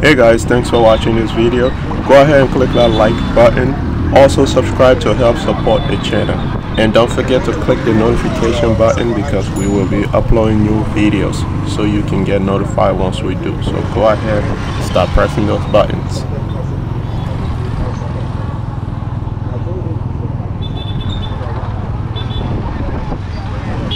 Hey guys, thanks for watching this video. Go ahead and click that like button. Also subscribe to help support the channel. And don't forget to click the notification button because we will be uploading new videos so you can get notified once we do. So go ahead and start pressing those buttons.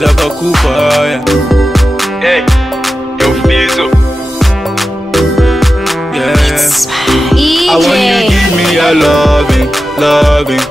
Like a Cooper, yeah. Hey, yo Fizo. Yeah. I want you to give me your loving, loving.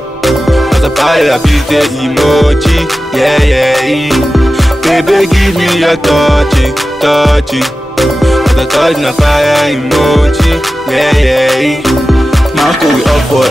As a pile of the emoji, yeah, yeah, yeah. Baby, give me your touching, touching. As a touch na fire emoji, yeah, yeah, yeah. Marco, we up for.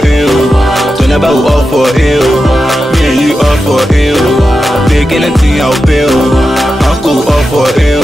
So never we up for you. Me and you up for you. Big anything I'll you. Marco, up for you.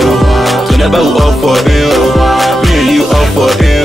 So never we up for you. Me and you up for you.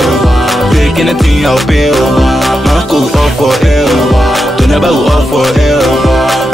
Big anything I'll you. Marco, up for you. So never we up for you.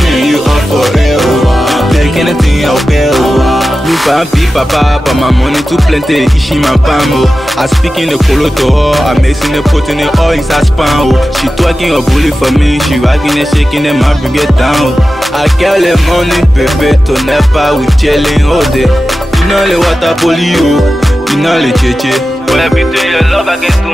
Me and you up for you. Big anything I'll pay Me pampi papa, but my money too plenty. Ishi my pamo. I speak in the colo to her. I'm mixing the putting it all inside spam. Oh. She twerking a bully for me. She rocking and shaking and my bring it down. I get the money, baby, to never we chilling all day. You know the water polio, you know the cheche. For everything you love, I can do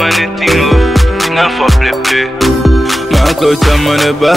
anything, oh. You not for play play. My coach, I'm on the bar.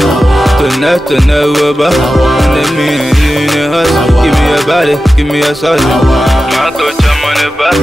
Tonight, tonight, we're back. Let me in the house. Give me your body, give me your sauce. My coach, I'm on the.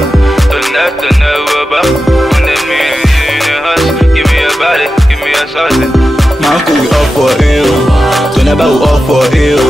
Tonight, tonight, back. Me and in the house. Give me your body, give me your. Marco, we up for. So never we up for you.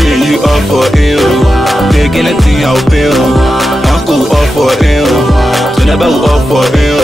Me and you up for you. Take anything I'll pay you. Marco, we up for. So never we up for you.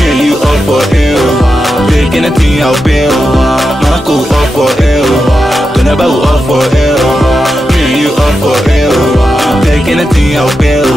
Me and you up for you. Take anything I'll pay So we up for you. Me and you up for you. Take anything I'll you.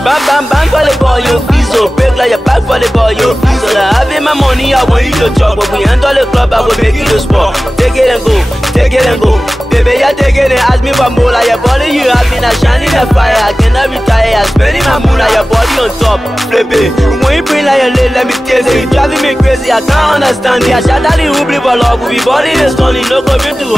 Bam bam bam for the boy, yo. Fizo Break like your back for the boy, yo. Fizo like having my money, I want you to chop. But we enter the club, I will make you the sport Take it and go, take it and go. Baby, yeah, take it. And ask me for more. Like your body, you have been a shining the fire. I cannot retire, I'm spending my moon Like your body on top, flip it When you bring like your leg, let me taste it You driving me crazy, I can't understand it I shout out the hooply for love We body is stunning, no going to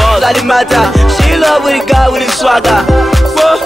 us That it matter, she love with the guy with the swagger Whoa,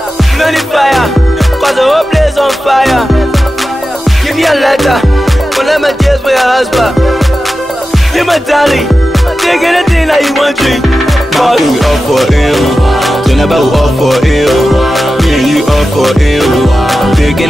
need fire Cause the whole place on fire. Give me a letter. Don't let my tears for your husband. You're my darling. Take anything that you want to. Marco, we up for you. So never up for you.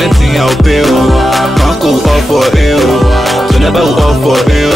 Anything I'll pay up for you. So never up for you.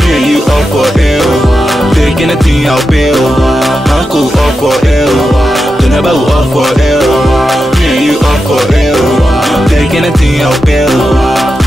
Me and you up for you. Take anything I'll pay we up for you. So never up for you. Me and you up for you. Take anything I'll pay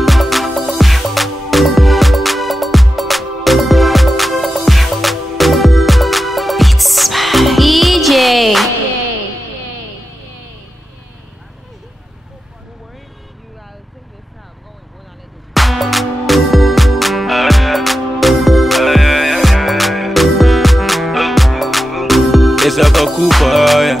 It's like a Cooper, yeah.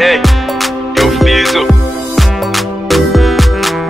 Hey, yo Fizo.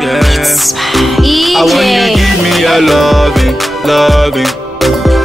yeah. I want you give me your loving, loving.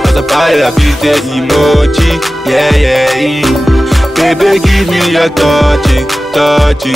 As a pile of the emoji, yeah, yeah, yeah. Baby, give me your touching, touching.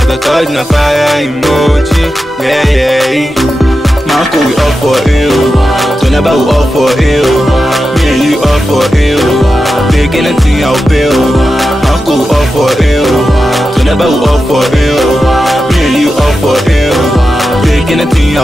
As a touch na fire emoji, yeah, yeah, yeah. Marco, we up for you.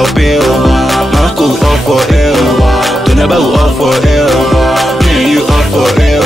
I'll pay you. Marco, we up for. So never we up for. Me and you up for you.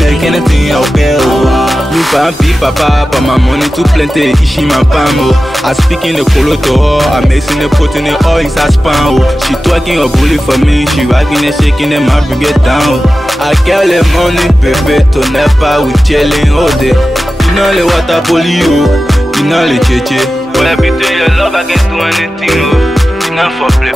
Big anything I'll pay you. can't be papa, but my money too plenty. Ishi my pamo. I speak in the colo to her. I'm mixing the put in the all inside spam. Oh. She twerking a bully for me. She rocking and shaking and my bring it down. I get the money, baby, to never we chilling all day. You know the water polio, you know the cheche. When I be to your love, I can do anything, oh. You not for play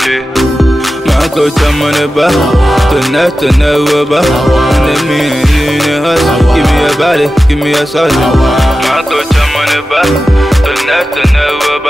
play. My coach, I'm on the bar. Tonight, tonight, we're back. And me you in the house. Give me a body, give me a sauce. My coach, I'm on the bar. Tonight, tonight, we're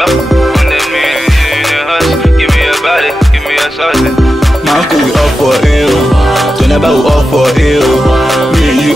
you house. Give me a body, give me a sausage. Man, could we all for ill? Tonight, we all for ill. Me and you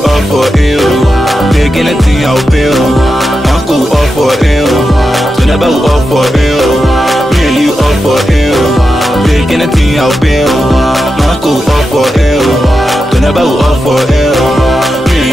We all for ill.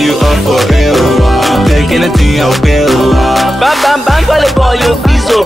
You all for ill. Taking a thing out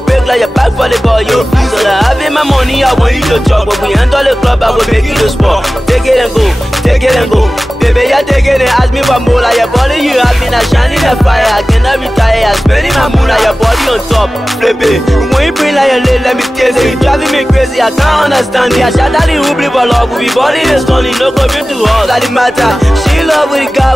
Break like your back for the ball, yo fizzle. I having my money, I want you to chop. But we enter the club, I will make you the sport. Take it and go, take it and go. Baby, yeah, take it and ask me for more. Like your body, you have been a shining the fire. I cannot retire. I'm spending my moon, like your body on top. Flip it. When you bring like your leg, let me taste it. You driving me crazy, I can't understand it. I shout out the hooply for love. We body is stunning, no go to us. That it matter. She love with the guy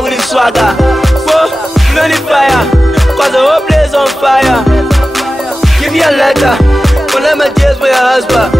with the swagger. Whoa, many fire. Cause the whole place on fire. Give me a letter. But let me tears for your husband.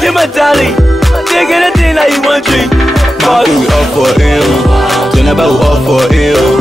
Give my darling. Take anything that you want. Man, could we all for ill? Tonight, we all for ill.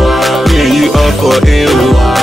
Me and you all for ill.